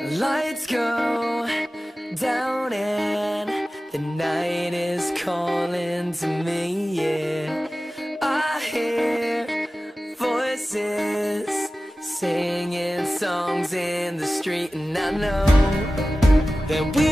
Lights go down and the night is calling to me, yeah. I hear voices singing songs in the street, and I know that we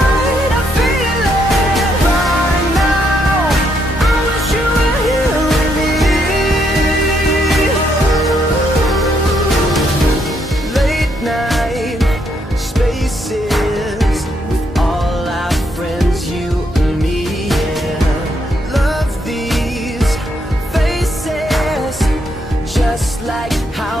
like how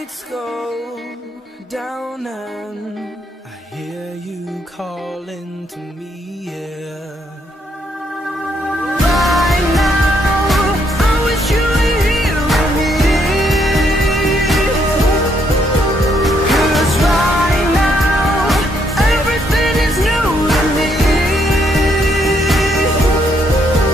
lights go down and I hear you calling to me, yeah.